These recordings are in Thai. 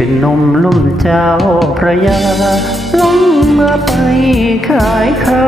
เป็นนมลุ่มเจ้าพระยาลงมื่อไปขายค้า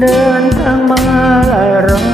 เดินทางมาหลายร้อ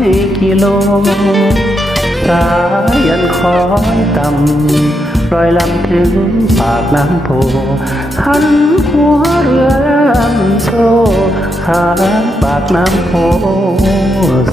ยกิโล สายันคอยต่ำลอยลำถึงปากน้ำโพหันหัวเรือลำโซขาปากน้ำโพ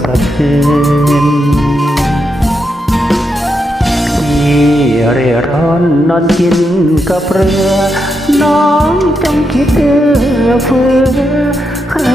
สะเทือน ร่ร่อนนอนกินกับเรือ น้องจงคิดเอื้อเฟื้อให้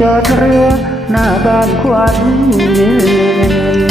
จอดเรือหน้าบ้านควันยื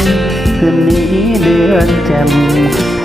นคืนนี้เดือนแจ่ม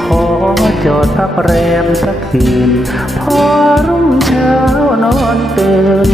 ขอจอดพักแรมสักคืน พอรุ่งเช้านอนตื่น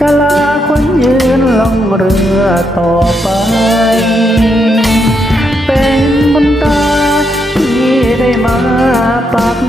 จะลาคนยืนลงเรือต่อไป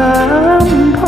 น้ำโพ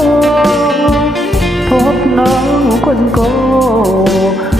พบน้องคนโก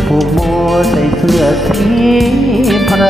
ผูกโบใส่เสื้อสีไพร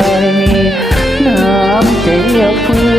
น้ำใจเอื้อเฟื้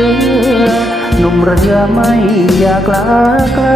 อหนุ่มเรือไม่อยากลาไกล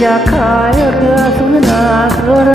อยากขายเรือซื้อนาซื้อไร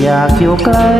อยากอยู่ใกล้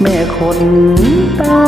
แม่คนตา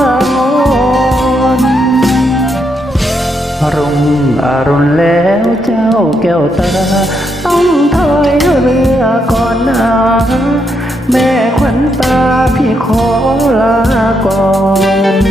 รุ่งอรุณแล้วเจ้าแก้วตา ต้องถอยเรือก่อนนะแม่ขวัญตาพี่ขอลาก่อน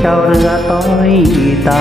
เจ้าเรือต้อยต่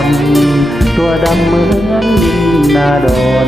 ำตัวดำเหมือนดินนาดอน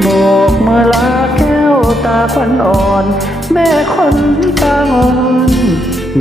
โบกเมื่อลาแก้วตาควันอ่อน แม่คนตางอน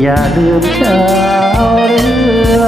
อย่าลืมชาวเรือ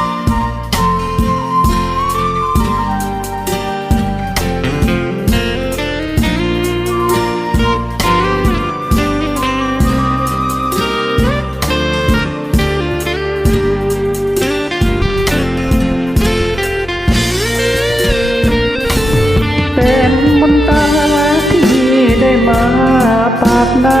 น้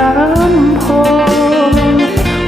ำโพ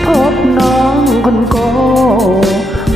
พบน้องคนโก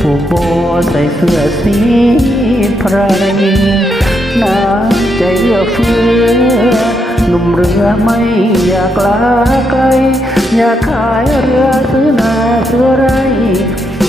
ผูกโบใส่เสื้อสีไพรน้ำใจเอื้อเฟื้อหนุ่มเรือไม่อยากลาไกล อยากขายเรือซื้อนาซื้อไร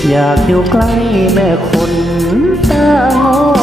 อยากอยู่ใกล้แม่คนตางอ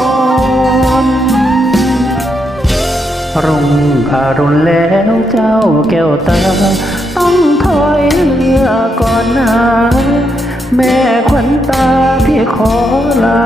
รุ่งอรุณแล้วเจ้าแก้วตา ต้องถอยเรือก่อนนะแม่ขวัญตาพี่ขอลา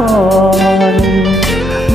ก่อน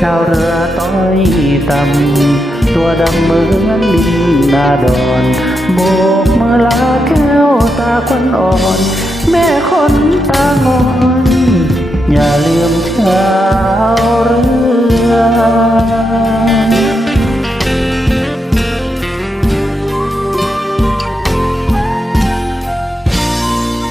ชาวเรือต้อยต่ำตัวดำเหมือนดินนาดอนโบกมือลาแก้วตาควันอ่อน แม่คนตางอน อย่าลืมชาวเรือ